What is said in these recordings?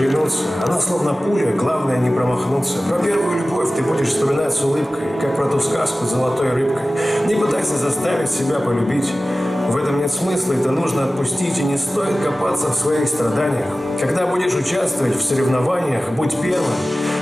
оглянуться. Она словно пуля, главное не промахнуться. Про первую любовь ты будешь вспоминать с улыбкой, как про ту сказку с золотой рыбкой. Не пытайся заставить себя полюбить. В этом нет смысла, это нужно отпустить, и не стоит копаться в своих страданиях. Когда будешь участвовать в соревнованиях, будь первым.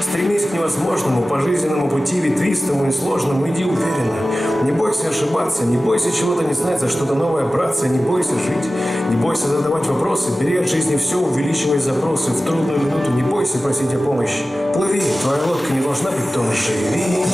Стремись к невозможному, по жизненному пути, ветвистому и сложному, иди уверенно. Не бойся ошибаться, не бойся чего-то не знать, за что-то новое браться, не бойся жить, не бойся задавать вопросы, бери от жизни все, увеличивай запросы. В трудную минуту не бойся просить о помощи. Плыви, твоя лодка не должна быть тонущей. Живи,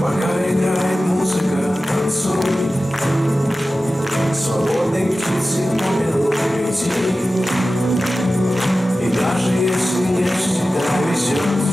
пока играет музыка, танцуй. Свободной птицы миру лети. И даже если не всегда везет,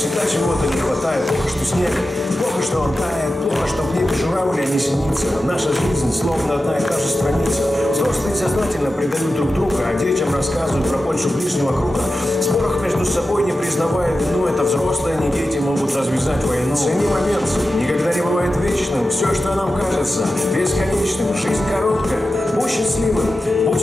всегда чего-то не хватает. Плохо, что снег, плохо, что он тает, плохо, что в небе журавли не снится. Наша жизнь словно одна и та же страница. Взрослые сознательно предают друг друга, а детям рассказывают про Польшу ближнего круга. Спорах между собой не признавая вину, это взрослые, не дети могут развязать войну. Цени момент, никогда не бывает вечным. Все, что нам кажется бесконечным. Жизнь короткая, будь счастливым, будь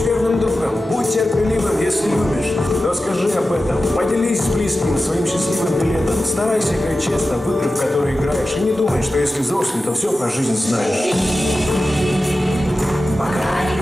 верным другом, будь терпеливым, если любишь. Расскажи об этом, поделись с близким своим счастливым. Старайся играть честно в игры, в которые играешь. И не думай, что если взрослый, то все про жизнь знаешь. Пока